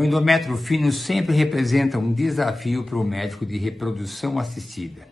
O endométrio fino sempre representa um desafio para o médico de reprodução assistida.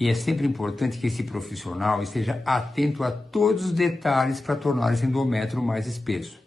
E é sempre importante que esse profissional esteja atento a todos os detalhes para tornar esse endométrio mais espesso.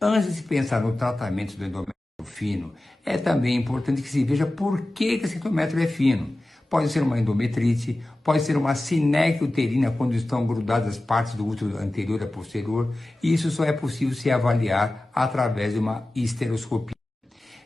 Antes de pensar no tratamento do endométrio fino, é também importante que se veja por que esse endométrio é fino. Pode ser uma endometrite, pode ser uma sineque uterina quando estão grudadas as partes do útero anterior a posterior, e isso só é possível se avaliar através de uma histeroscopia.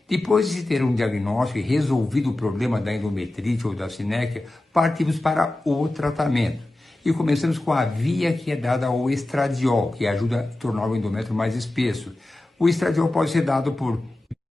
Depois de ter um diagnóstico e resolvido o problema da endometrite ou da sinéquia, partimos para o tratamento. E começamos com a via que é dada ao estradiol, que ajuda a tornar o endométrio mais espesso. O estradiol pode ser dado por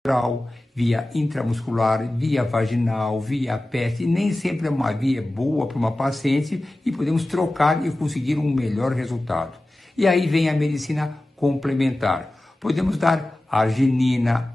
oral, via intramuscular, via vaginal, via PET. Nem sempre é uma via boa para uma paciente e podemos trocar e conseguir um melhor resultado. E aí vem a medicina complementar. Podemos dar arginina,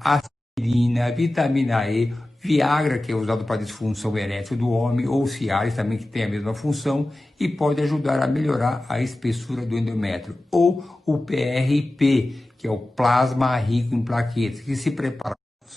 aspirina, vitamina E, Viagra, que é usado para disfunção erétil do homem, ou Cialis também, que tem a mesma função, e pode ajudar a melhorar a espessura do endométrio. Ou o PRP, que é o plasma rico em plaquetas, que se prepara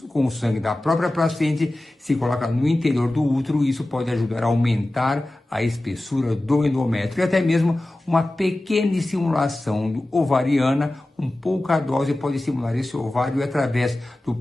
com o sangue da própria paciente, se coloca no interior do útero, e isso pode ajudar a aumentar a espessura do endométrio e até mesmo uma pequena estimulação ovariana, um pouca dose pode estimular esse ovário através do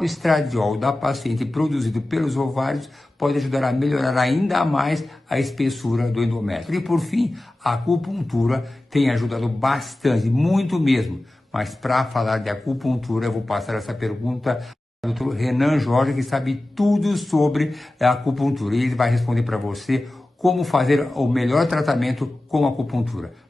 o estradiol da paciente produzido pelos ovários pode ajudar a melhorar ainda mais a espessura do endométrio. E por fim, a acupuntura tem ajudado bastante, muito mesmo. Mas para falar de acupuntura, eu vou passar essa pergunta ao Dr. Renan Jorge, que sabe tudo sobre a acupuntura. E ele vai responder para você como fazer o melhor tratamento com a acupuntura.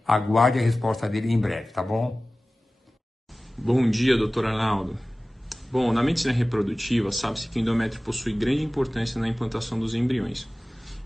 Aguarde a resposta dele em breve, tá bom? Bom dia, doutor Arnaldo. Bom, na medicina reprodutiva, sabe-se que o endométrio possui grande importância na implantação dos embriões.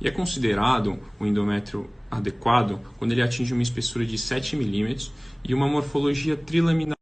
E é considerado o endométrio adequado quando ele atinge uma espessura de 7 milímetros e uma morfologia trilaminar.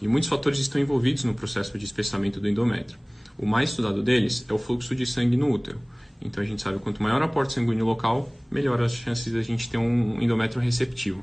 E muitos fatores estão envolvidos no processo de espessamento do endométrio. O mais estudado deles é o fluxo de sangue no útero. Então a gente sabe quanto maior o aporte sanguíneo local, melhor as chances de a gente ter um endométrio receptivo.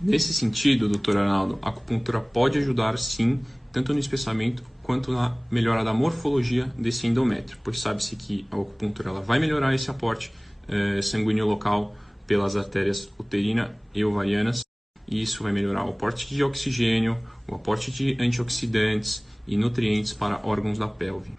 Nesse sentido, doutor Arnaldo, a acupuntura pode ajudar sim, tanto no espessamento quanto na melhora da morfologia desse endométrio, pois sabe-se que a acupuntura ela vai melhorar esse aporte eh, sanguíneo local pelas artérias uterina e ovarianas, e isso vai melhorar o aporte de oxigênio, o aporte de antioxidantes e nutrientes para órgãos da pelve.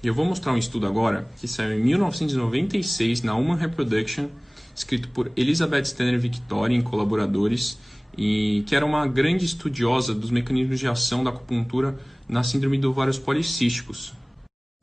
E eu vou mostrar um estudo agora que saiu em 1996 na Human Reproduction, escrito por Elizabeth Stanner Victoria em colaboradores, e que era uma grande estudiosa dos mecanismos de ação da acupuntura na síndrome de ovários policísticos.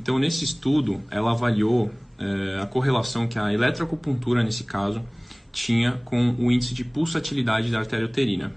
Então, nesse estudo, ela avaliou eh, a correlação que a eletroacupuntura, nesse caso, tinha com o índice de pulsatilidade da artéria uterina.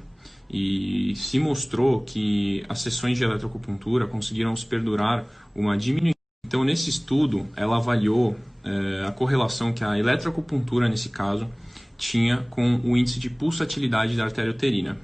E se mostrou que as sessões de eletroacupuntura conseguiram perdurar uma diminuição. Então, nesse estudo, ela avaliou eh, a correlação que a eletroacupuntura, nesse caso, tinha com o índice de pulsatilidade da artéria uterina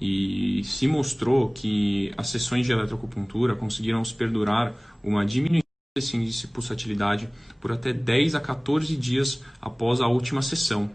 e se mostrou que as sessões de eletroacupuntura conseguiram perdurar uma diminuição desse índice de pulsatilidade por até 10 a 14 dias após a última sessão.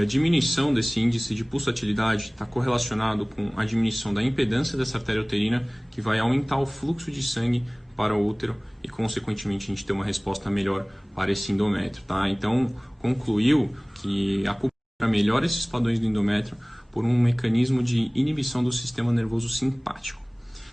A diminuição desse índice de pulsatilidade está correlacionado com a diminuição da impedância dessa artéria uterina, que vai aumentar o fluxo de sangue para o útero e, consequentemente, a gente ter uma resposta melhor para esse endométrio. Tá? Então, concluiu que a acupuntura melhora esses padrões do endométrio por um mecanismo de inibição do sistema nervoso simpático.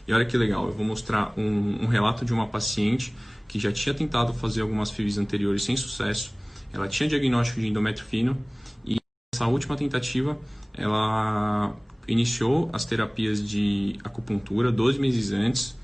E olha que legal, eu vou mostrar um, um relato de uma paciente que já tinha tentado fazer algumas FIVs anteriores sem sucesso. Ela tinha diagnóstico de endométrio fino e essa última tentativa ela iniciou as terapias de acupuntura 12 meses antes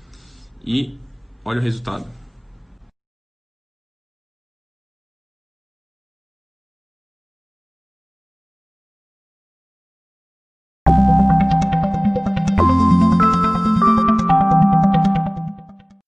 e olha o resultado.